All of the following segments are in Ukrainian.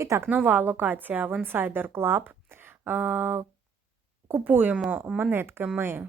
І так, нова локація в Insider Club. Е, Купуємо монетки ми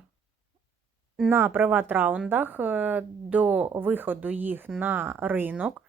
на приват-раундах е, до виходу їх на ринок.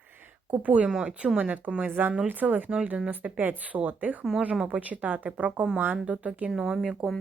Купуємо цю монетку ми за 0,095. Можемо почитати про команду, токеноміку.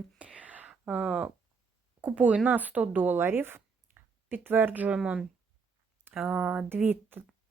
Е, Купую на 100 доларів. Підтверджуємо дві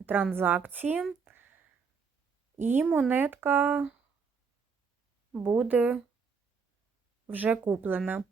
транзакції. І монетка буде вже куплена.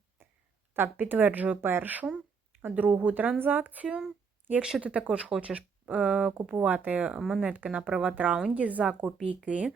Так, підтверджую першу, другу транзакцію. Якщо ти також хочеш е, купувати монетки на приват-раунді за копійки,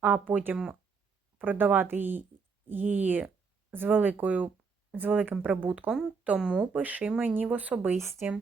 а потім продавати її- з, великою, з великим прибутком, тому пиши мені в особисті.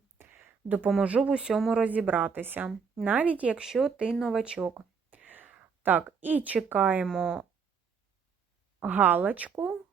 Допоможу в усьому розібратися, навіть якщо ти новачок. Так, і чекаємо галочку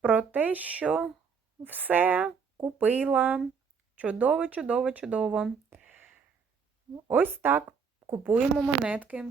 про те, що все купила. Чудово, чудово, чудово. Ось так. Купуємо монетки.